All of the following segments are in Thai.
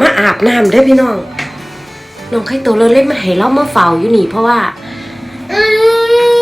มาอาบน้ำเด้พี่น้องน้องไข่ตัวเราเล่นมาให้เรามาเฝ้าอยู่นี่เพราะว่า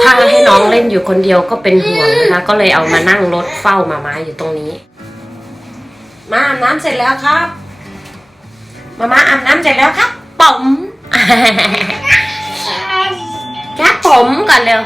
ถ้าให้น้องเล่นอยู่คนเดียวก็เป็นห่วงนะคะก็เลยเอามานั่งรถเฝ้ามามาอยู่ตรงนี้ มาอาบน้ำเสร็จแล้วครับ มามาอาบน้ำเสร็จแล้วครับป๋อมครับผมก่อนเร็ว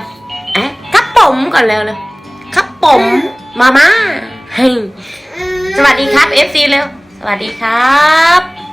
เอ๊ะครับผมก่อนเร็วเลยครับผมมาม่าสวัสดีครับ FC เร็วสวัสดีครับ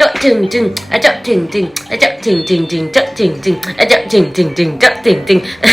chợ trình trình à chợ trình trình à chợ trình trình trình chợ trình trình à chợ trình trình trình chợ trình trình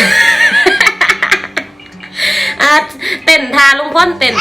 à tiền thà luôn con tiền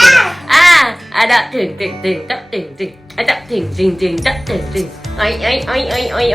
à à đã trình trình trình chợ trình trình à chợ trình trình trình chợ trình trình to mà ôi ôi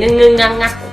ngưng ngưng ngang ngang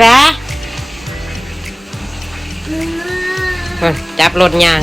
จ้ะจับรถยาง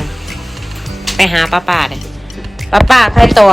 ไปหาป้าป้าเลยป้าป้าใครตัว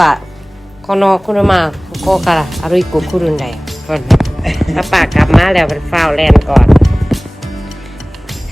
คอนอคุณมาโกกันละอรุยกุคุรุนไดคนป้าป้ากลับมาแล้วเป็นฟ้าวแลนก่อน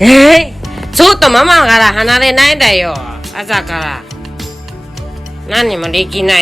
เฮ้ยสู้ตัวมามากันละฮานาเรนาได้ยออาจากะะนั่นเนี่ยมันได้กินไหน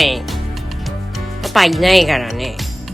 ป้าป้าいないからね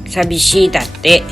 寂しいだเต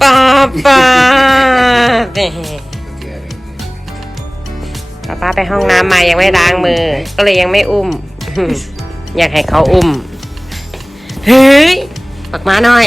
ป้าป้าป้าป้าไปห้องน้ำมายังไม่ล้างมือ ก็เลยยังไม่อุ้ม อยากให้เขาอุ้ม เฮ้ยปักมาหน่อย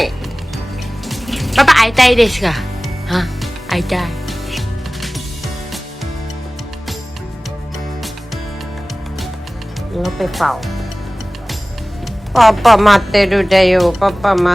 ป้าป้าไอใจเด็กค่ะฮะไอใจเราไปเฝ้าป้าป้ามาเตรุไดโยป้าป้าม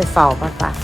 pessoal. Boa tarde.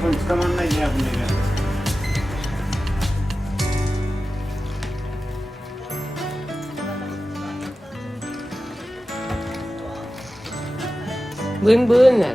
Vamos tomar mais água, บืนบืนน่ะ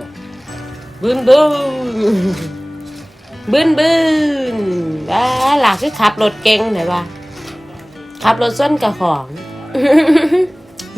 บืนบืนบืนบืนว้าหลักคือขับรถเก่งไหนวะขับรถส้นกับของ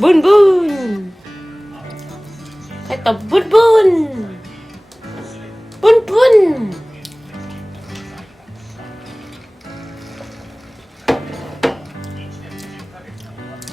บืนบืนใครตบบืนบืนบุนบุน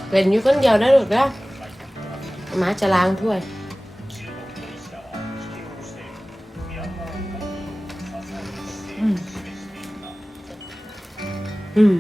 เป็นอยู่คนเดียวได้หรือเปล่าหมาจะล้างถ้วย อืม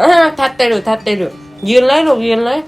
อ่าทัดเตรุทัดเตรุยืนเลยลูกยืนเลย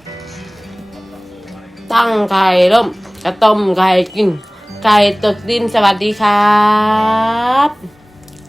ตั้งไข่ร่มกระต้มไข่กิน ไก่ตกดินสวัสดีครับ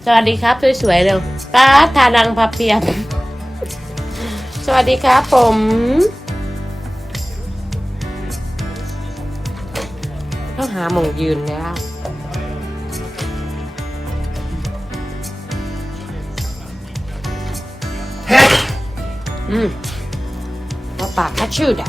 สวัสดีครับสวยๆเร็วป้าทาดังพับเพียบสวัสดีครับผมต้องหาหมองยืนแล้ว อืมแล้วปากคัดชื่อด่ะ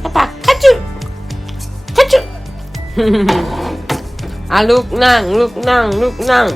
แล้วปากคัดชื่อคัดชื่ออะลูกนั่ง ลูกนั่ง ลูกนั่ง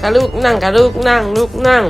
กับลูกนั่งกับลูกนั่ง ลูกนั่ง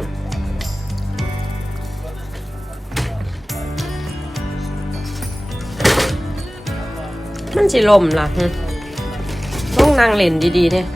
มันมันสิลมล่ะต้องนั่งเล่นดีๆเนี่ย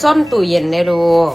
มันตู้เย็นได้ดูก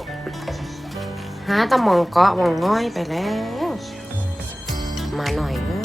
หาตะมองเกาะมองง่อยไปแล้ว มาหน่อยนะ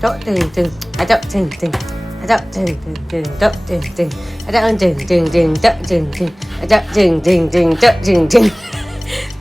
โจ๊ะจึงจึงอะโจ๊ะจึงจึงอะโจ๊ะจึงจึงจึงโจ๊ะจึงจึงอะโจ๊ะจึงจึงจึงโจ๊ะจึงจึงอะโจ๊ะจึงจึงจึงโจ๊ะจึงจึง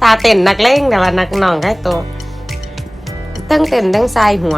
ตาเต้นนักเล่งแต่ว่านักน่องให้โตตั้งเต้นตั้งใส่หัว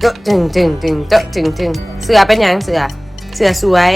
โจ๊ะจึงจึงจึงโจ๊ะจึงจึงเสือเป็นหยังเสือ เสือสวย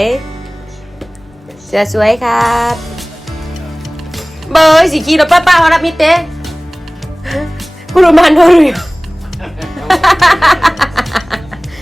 เสือสวยครับ เบยสิキロパパほら見て車乗るよ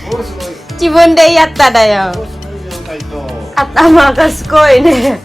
おーすごい自分でやっただよおーすごい状態と頭がすごいね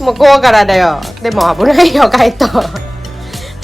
もうこうからだよでも危ないよカイト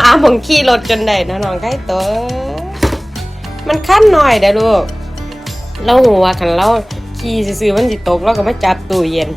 อาผมขี่รถจนได้นะน้องไก่ตัว มันขั้นหน่อยเด้อลูกเราหัวกันเราขี่ซื้อมันสิตกเราก็มาจับตู้เย็น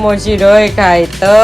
โมชิโดยไก่เตอ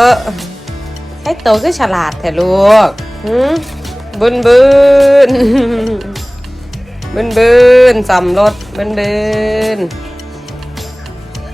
ไก่โตก็ฉลาดแต่ลูกหืมบึนบึนบึนบึนสำรถบึนบึน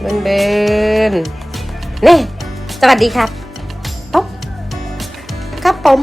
บึนบึนนี่สวัสดีครับ ผม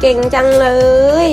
เก่งจังเลย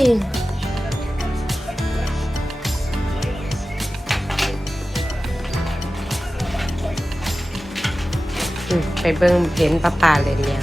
ไปเบิ่งเห็นป้าป่าเลยเนี่ย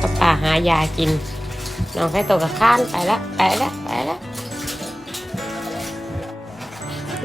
ป้าป่าหายากิน น้องให้ตัวกับข้านไปละไปละไปละ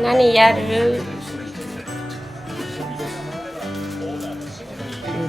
นั่นนี่ยาหรือ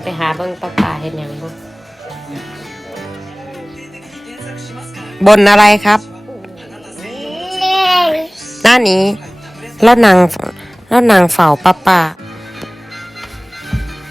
ไปหาเบิ่งป้าป่าเห็นยังบ่บนอะไรครับหน้านี้แล้วนางแล้วนางเฝ้าป้าป่า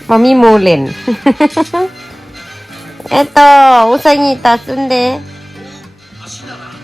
มามีมูเล่นเอโตอุซางิตาซุนเด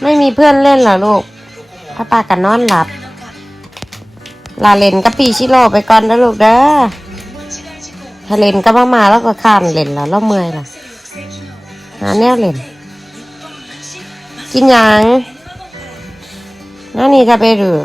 ไม่มีเพื่อนเล่นเหรอลูกพ่อปากันนอนหลับ ลาเล่นกับปีชิโร่ไปก่อนนะลูกเด้อ ถ้าเล่นก็มามาแล้วก็ข้ามเล่นแล้วเราเมื่อยล่ะหาแนวเล่น กินยังนั่นนี่จะไปหรือ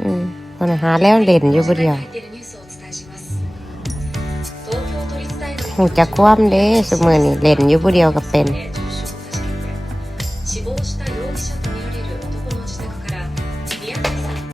อืมคนหาแล้วเล่นอยู่คนเดียวหูจะคว่ำเด้สมือนี่เล่นอยู่ผู้เดียวกับเป็น